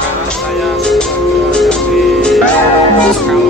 sekarang saya sudah berada di